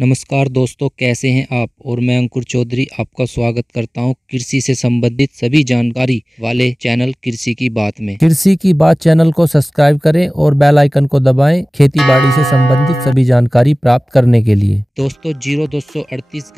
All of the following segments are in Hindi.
नमस्कार दोस्तों कैसे हैं आप? और मैं अंकुर चौधरी आपका स्वागत करता हूँ कृषि से संबंधित सभी जानकारी वाले चैनल कृषि की बात में। कृषि की बात चैनल को सब्सक्राइब करें और बेल आइकन को दबाएँ खेती बाड़ी से संबंधित सभी जानकारी प्राप्त करने के लिए। दोस्तों ज़ीरो दो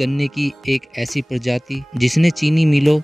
गन्ने की एक ऐसी प्रजाति जिसने चीनी मिलों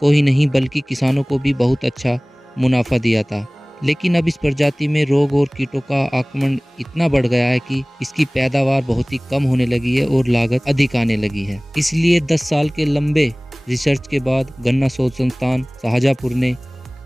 को ही नहीं बल्कि किसानों को भी बहुत अच्छा मुनाफा दिया था। लेकिन अब इस प्रजाति में रोग और कीटों का आक्रमण इतना बढ़ गया है कि इसकी पैदावार बहुत ही कम होने लगी है और लागत अधिक आने लगी है। इसलिए 10 साल के लंबे रिसर्च के बाद गन्ना शोध संस्थान शाहजहाँपुर ने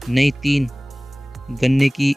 नई तीन गन्ने की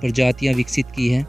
प्रजातियाँ विकसित की हैं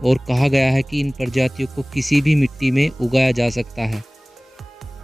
और कहा गया है कि इन प्रजातियों को किसी भी मिट्टी में उगाया जा सकता है।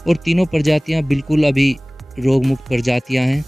और तीनों प्रजातियाँ बिल्कुल अभी रोग मुक्त प्रजातियाँ हैं।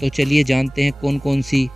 तो चलिए जानते हैं कौन कौन सी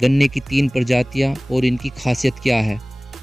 गन्ने की तीन प्रजातियाँ और इनकी खासियत क्या है?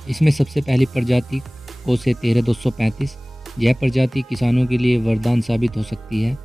इसमें सबसे पहली प्रजाति कोसे तेरह दो सौ पैंतीस। यह प्रजाति किसानों के लिए वरदान साबित हो सकती है,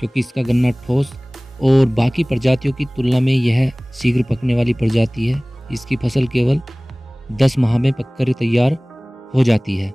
क्योंकि इसका गन्ना ठोस और बाकी प्रजातियों की तुलना में यह शीघ्र पकने वाली प्रजाति है। इसकी फ़सल केवल 10 माह में पककर तैयार हो जाती है।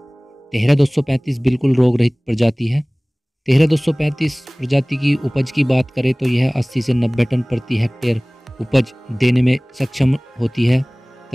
तेरह दो सौ पैंतीस बिल्कुल रोग रहित प्रजाति है। तेरह दो सौ पैंतीस प्रजाति की उपज की बात करें तो यह 80 से 90 टन प्रति हेक्टेयर उपज देने में सक्षम होती है,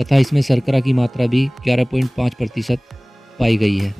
तथा इसमें शर्करा की मात्रा भी 11.5 प्रतिशत पाई गई है।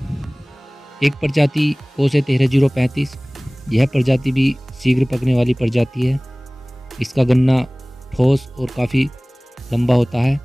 एक प्रजाति कोसे तेरह ज़ीरो पैंतीस, यह प्रजाति भी शीघ्र पकने वाली प्रजाति है। इसका गन्ना ठोस और काफ़ी लंबा होता है।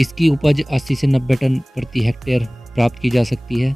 इसकी उपज 80 से 90 टन प्रति हेक्टेयर प्राप्त की जा सकती है।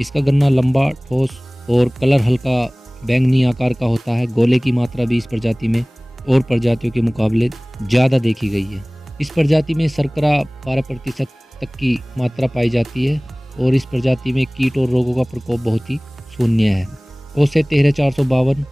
इसका गन्ना लंबा, ठोस और कलर हल्का बैंगनी आकार का होता है। गोले की मात्रा भी इस प्रजाति में और प्रजातियों के मुकाबले ज़्यादा देखी गई है। इस प्रजाति में शर्करा बारह प्रतिशत तक की मात्रा पाई जाती है और इस प्रजाति में कीट और रोगों का प्रकोप बहुत ही शून्य है। कोसे तेरह चार सौ बावन,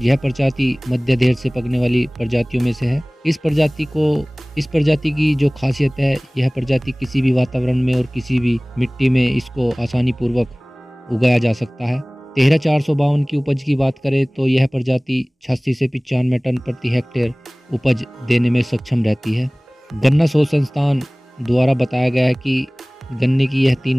यह प्रजाति मध्य देर से पकने वाली प्रजातियों में से है। इस प्रजाति को, इस प्रजाति की जो खासियत है, यह प्रजाति किसी भी वातावरण में और किसी भी मिट्टी में इसको आसानी पूर्वक उगाया जा सकता है। तेरह चार सौ बावन की उपज की बात करें तो यह प्रजाति छियासी से पचानवे टन प्रति हेक्टेयर उपज देने में सक्षम रहती है। गन्ना शोध संस्थान द्वारा बताया गया है कि गन्ने की यह तीन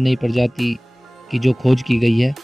नई प्रजाति की जो खोज की गई है,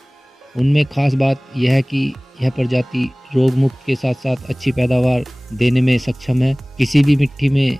उनमें खास बात यह है कि यह प्रजाति रोग मुक्त के साथ साथ अच्छी पैदावार देने में सक्षम है। किसी भी मिट्टी में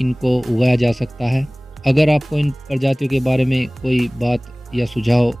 इनको उगाया जा सकता है। अगर आपको इन प्रजातियों के बारे में कोई बात या सुझाव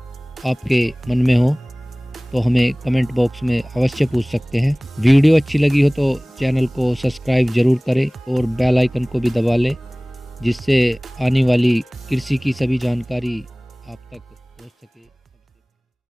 आपके मन में हो तो हमें कमेंट बॉक्स में अवश्य पूछ सकते हैं। वीडियो अच्छी लगी हो तो चैनल को सब्सक्राइब ज़रूर करें और बेल आइकन को भी दबा लें, जिससे आने वाली कृषि की सभी जानकारी आप तक पहुँच सके।